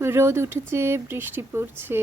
রোদ উঠেছে, বৃষ্টি পড়ছে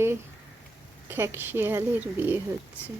খ্যাকশিয়ালের বিয়ে হচ্ছে।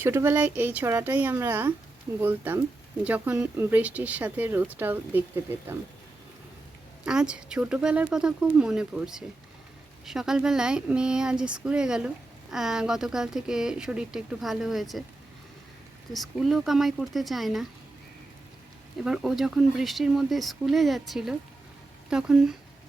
ছোটবেলায় এই ছড়াটাই আমরা বলতাম, যখন বৃষ্টির সাথে রোদটাও দেখতে পেতাম। আজ ছোটবেলার কথা খুব মনে পড়ছে। সকালবেলায় মেয়ে আজ স্কুলে গেল গতকাল থেকে শরীরটা একটু ভালো হয়েছে। তো স্কুলও কামাই করতে চায় না। এবার ও যখন বৃষ্টির মধ্যে স্কুলে যাচ্ছিল, তখন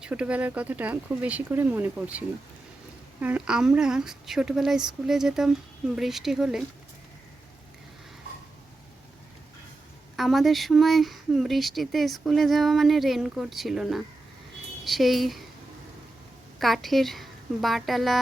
ছোটবেলার কথাটা খুব বেশি করে মনে পড়ছিল আর আমরা ছোটবেলায় স্কুলে যেতাম, বৃষ্টি হলে আমাদের সময় বৃষ্টিতে স্কুলে যাওয়া মানে রেনকোট ছিল না। সেই কাঠের বাটালা,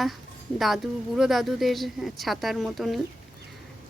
দাদু, বুড়ো দাদুদের ছাতার মতন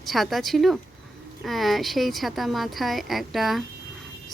ছাতা ছিল। সেই ছাতা মাথায় একটা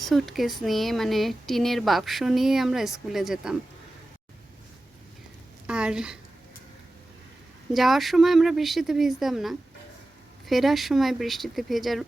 সুটকেস নিয়ে মানে টিনের বাক্স নিয়ে আমরা স্কুলে যেতাম। আর যাওয়ার সময় আমরা বৃষ্টিতে ভিজতাম না। ফেরার সময় বৃষ্টিতে ভেজার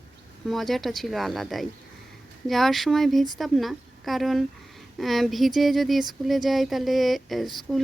মজাটা ছিল আলাদাই। যাওয়ার সময় ভিজতাম না, কারণ ভিজে যদি স্কুলে যাই তাহলে স্কুল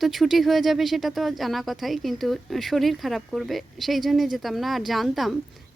তো ছুটি হয়ে যাবে সেটা তো জানা কথাই, কিন্তু শরীর খারাপ করবে, সেই জন্যে যেতাম না। আর জানতাম,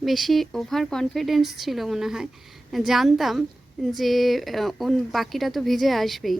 বেশি ওভার কনফিডেন্স ছিল মনে হয়। জানতাম যে ওন বাকিরা তো ভিজে আসবেই।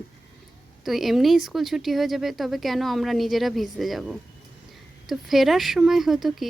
তো এমনি স্কুল ছুটি হয়ে যাবে, তবে কেন আমরা নিজেরা ভিজতে যাব? তো ফেরার সময় হতো কি,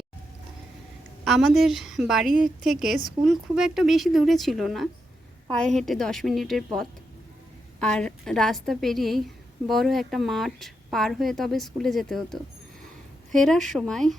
আমাদের বাড়ি থেকে স্কুল খুব একটা বেশি দূরে ছিল না, পায়ে হেঁটে দশ মিনিটের পথ। আর রাস্তা পেরিয়েই বড় একটা মাঠ পার হয়ে তবে স্কুলে যেতে হতো। ফেরার সময়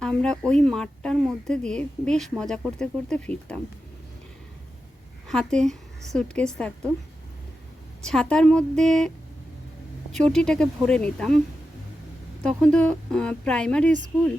আমরা ওই মাঠটার মধ্যে দিয়ে বেশ মজা করতে করতে ফিরতাম। হাতে সুটকেস থাকতো। ছাতার মধ্যে চটিটাকে ভরে নিতাম। তখন তো প্রাইমারি স্কুল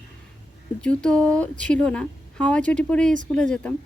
জুতো ছিল না। হাওয়া চটি পরে স্কুলে যেতাম।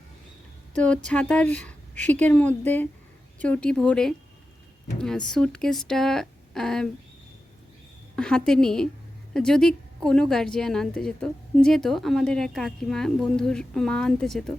তো ছাতার শিকের মধ্যে চটি ভরে সুটকেসটা হাতে নিয়ে যদি কোনো গার্জিয়ান আনতে যেত যেত, আমাদের এক কাকিমা, বন্ধুর মা আনতে যেত,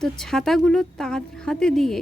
তো ছাতাগুলো তার হাতে দিয়ে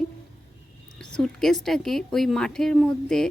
সুটকেসটাকে ওই মাঠের মধ্যে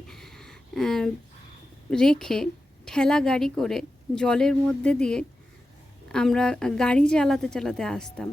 রেখে ঠেলা গাড়ি করে জলের মধ্যে দিয়ে আমরা গাড়ি চালাতে চালাতে আসতাম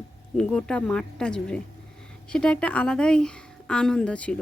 গোটা মাঠটা জুড়ে। সেটা একটা আলাদাই আনন্দ ছিল।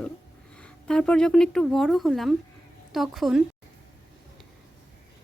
তারপর যখন একটু বড় হলাম তখন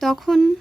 তখন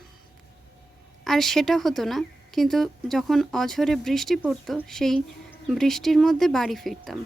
আর সেটা হতো না। কিন্তু যখন অঝরে বৃষ্টি পড়তো, সেই বৃষ্টির মধ্যে বাড়ি ফিরতাম।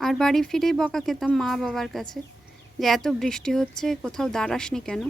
আর বাড়ি ফিরেই বকা খেতাম মা বাবার কাছে যে, এত বৃষ্টি হচ্ছে, কোথাও দাঁড়াসনি কেন?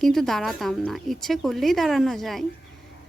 কিন্তু দাঁড়াতাম না। ইচ্ছে করলেই দাঁড়ানো যায়।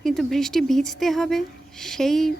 কিন্তু বৃষ্টি ভিজতে হবে, সেই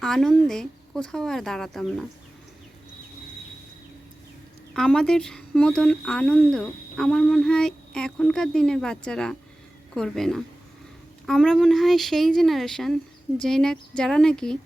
আনন্দে কোথাও আর দাঁড়াতাম না। আমাদের মতন আনন্দ আমার মনে হয় এখনকার দিনের বাচ্চারা করবে না। আমরা মনে হয় সেই জেনারেশান যে না, যারা নাকি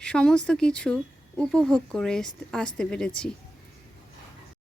সমস্ত কিছু উপভোগ করে আসতে- পেরেছি।